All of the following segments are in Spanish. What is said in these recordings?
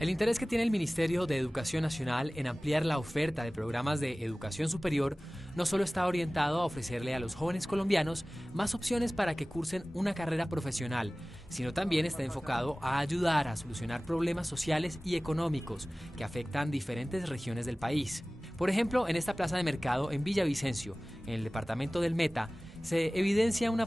El interés que tiene el Ministerio de Educación Nacional en ampliar la oferta de programas de educación superior no solo está orientado a ofrecerle a los jóvenes colombianos más opciones para que cursen una carrera profesional, sino también está enfocado a ayudar a solucionar problemas sociales y económicos que afectan diferentes regiones del país. Por ejemplo, en esta plaza de mercado en Villavicencio, en el departamento del Meta, se evidencia una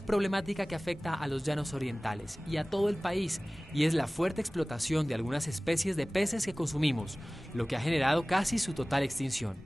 problemática que afecta a los llanos orientales y a todo el país, y es la fuerte explotación de algunas especies de peces que consumimos, lo que ha generado casi su total extinción.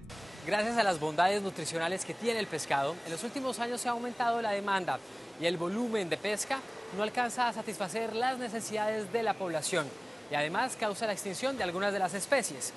Gracias a las bondades nutricionales que tiene el pescado, en los últimos años se ha aumentado la demanda y el volumen de pesca no alcanza a satisfacer las necesidades de la población y además causa la extinción de algunas de las especies.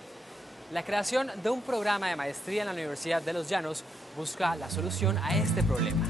La creación de un programa de maestría en la Universidad de los Llanos busca la solución a este problema.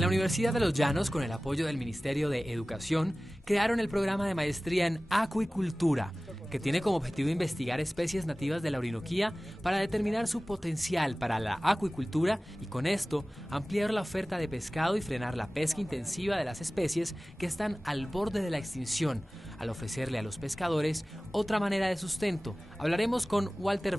En la Universidad de los Llanos, con el apoyo del Ministerio de Educación, crearon el programa de maestría en acuicultura, que tiene como objetivo investigar especies nativas de la Orinoquía para determinar su potencial para la acuicultura y con esto ampliar la oferta de pescado y frenar la pesca intensiva de las especies que están al borde de la extinción, al ofrecerle a los pescadores otra manera de sustento. Hablaremos con Walter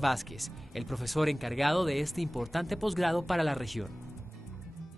Vázquez, el profesor encargado de este importante posgrado para la región.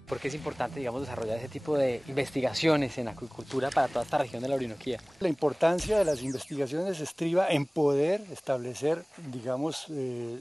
¿Por qué es importante, digamos, desarrollar ese tipo de investigaciones en acuicultura para toda esta región de la Orinoquía? La importancia de las investigaciones estriba en poder establecer, digamos, eh,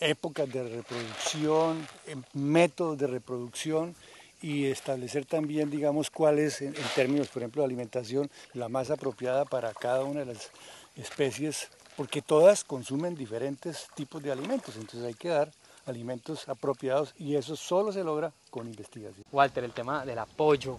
épocas de reproducción, métodos de reproducción y establecer también, digamos, cuál es, en términos, por ejemplo, de alimentación, la más apropiada para cada una de las especies, porque todas consumen diferentes tipos de alimentos, entonces hay que dar alimentos apropiados y eso solo se logra con investigación. Walter, el tema del apoyo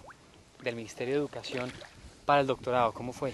del Ministerio de Educación para el doctorado, ¿cómo fue?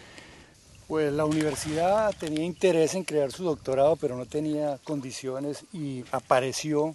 Pues la universidad tenía interés en crear su doctorado, pero no tenía condiciones y apareció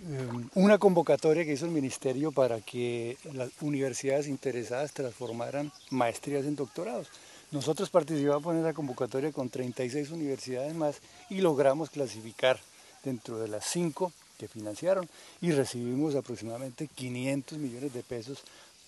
em, una convocatoria que hizo el ministerio para que las universidades interesadas transformaran maestrías en doctorados. Nosotros participamos en esa convocatoria con 36 universidades más y logramos clasificar dentro de las cinco que financiaron y recibimos aproximadamente 500 millones de pesos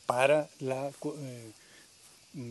para la eh,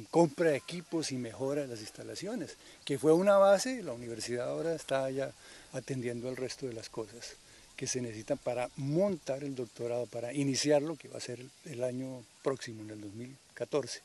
compra de equipos y mejora de las instalaciones, que fue una base, la universidad ahora está ya atendiendo el resto de las cosas que se necesitan para montar el doctorado, para iniciarlo, que va a ser el año próximo, en el 2014.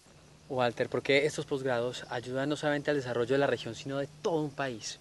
Walter, ¿por qué estos posgrados ayudan no solamente al desarrollo de la región, sino de todo un país?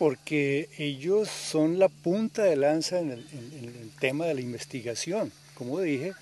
Porque ellos son la punta de lanza en el, tema de la investigación, como dije,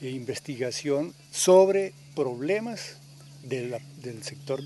eh, investigación sobre problemas del sector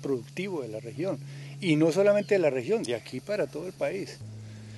productivo de la región, y no solamente de la región, de aquí para todo el país.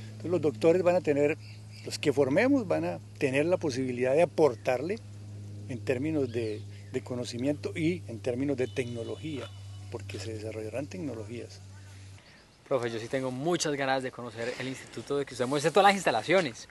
Entonces los doctores van a tener, los que formemos van a tener la posibilidad de aportarle en términos de conocimiento y en términos de tecnología, porque se desarrollarán tecnologías. Profe, yo sí tengo muchas ganas de conocer el instituto, de que usted muestre todas las instalaciones.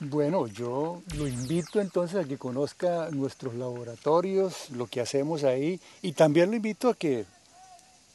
Bueno, yo lo invito entonces a que conozca nuestros laboratorios, lo que hacemos ahí, y también lo invito a que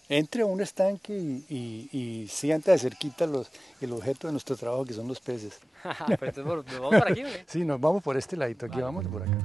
entre a un estanque y, sienta de cerquita los, el objeto de nuestro trabajo, que son los peces. Pero entonces, ¿nos vamos por aquí? Sí, nos vamos por este ladito, aquí vamos por acá.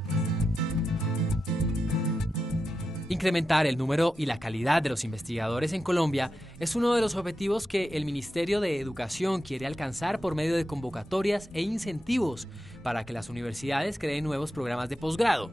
Incrementar el número y la calidad de los investigadores en Colombia es uno de los objetivos que el Ministerio de Educación quiere alcanzar por medio de convocatorias e incentivos para que las universidades creen nuevos programas de posgrado.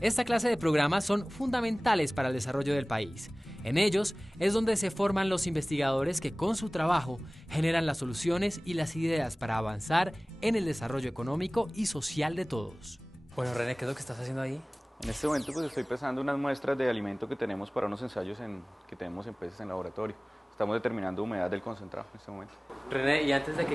Esta clase de programas son fundamentales para el desarrollo del país. En ellos es donde se forman los investigadores que con su trabajo generan las soluciones y las ideas para avanzar en el desarrollo económico y social de todos. Bueno, René, ¿qué es lo que estás haciendo ahí? En este momento pues estoy pesando unas muestras de alimento que tenemos para unos ensayos en, que tenemos en peces en laboratorio. Estamos determinando humedad del concentrado en este momento. René, y antes de que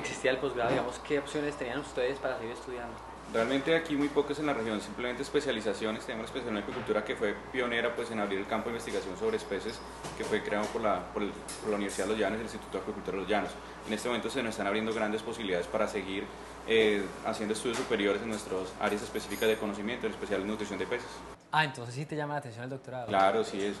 existiera el posgrado, digamos, ¿qué opciones tenían ustedes para seguir estudiando? Realmente aquí muy pocos en la región, simplemente especializaciones. Tenemos la especialización en acuicultura que fue pionera pues, en abrir el campo de investigación sobre especies que fue creado por la, por, la Universidad de los Llanos y el Instituto de Acuicultura de los Llanos. En este momento se nos están abriendo grandes posibilidades para seguir eh, haciendo estudios superiores en nuestras áreas específicas de conocimiento, en especial en nutrición de peces. Ah, entonces sí te llama la atención el doctorado. Claro, sí, es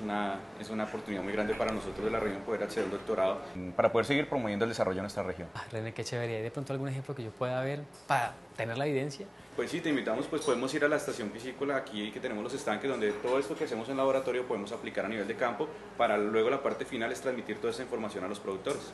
una, es una oportunidad muy grande para nosotros de la región poder acceder al doctorado, para poder seguir promoviendo el desarrollo de nuestra región. Ah, René, qué chévere. ¿Hay de pronto algún ejemplo que yo pueda ver para tener la evidencia? Pues sí, te invitamos, pues podemos ir a la estación piscícola aquí que tenemos los estanques donde todo esto que hacemos en laboratorio podemos aplicar a nivel de campo para luego la parte final es transmitir toda esa información a los productores.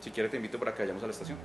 Si quieres te invito para que vayamos a la estación.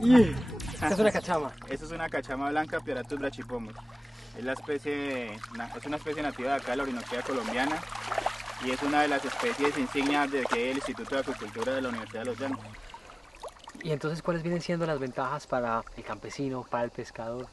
¿Qué es una cachama? Esta es una cachama blanca, Pieratus brachipomos. Es, la especie, es una especie nativa de acá de la Orinoquía colombiana y es una de las especies insignias de que el Instituto de Acuicultura de la Universidad de los Llanos. ¿Y entonces cuáles vienen siendo las ventajas para el campesino, para el pescador?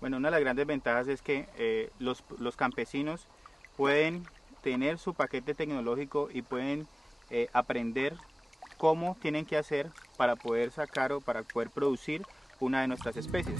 Bueno, una de las grandes ventajas es que eh, los, los campesinos pueden tener su paquete tecnológico y pueden eh, aprender cómo tienen que hacer para poder sacar o para poder producir una de nuestras especies.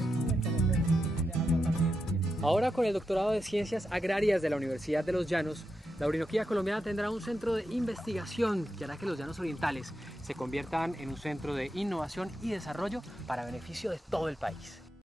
Ahora con el doctorado de Ciencias Agrarias de la Universidad de los Llanos, la Orinoquía colombiana tendrá un centro de investigación que hará que los llanos orientales se conviertan en un centro de innovación y desarrollo para beneficio de todo el país.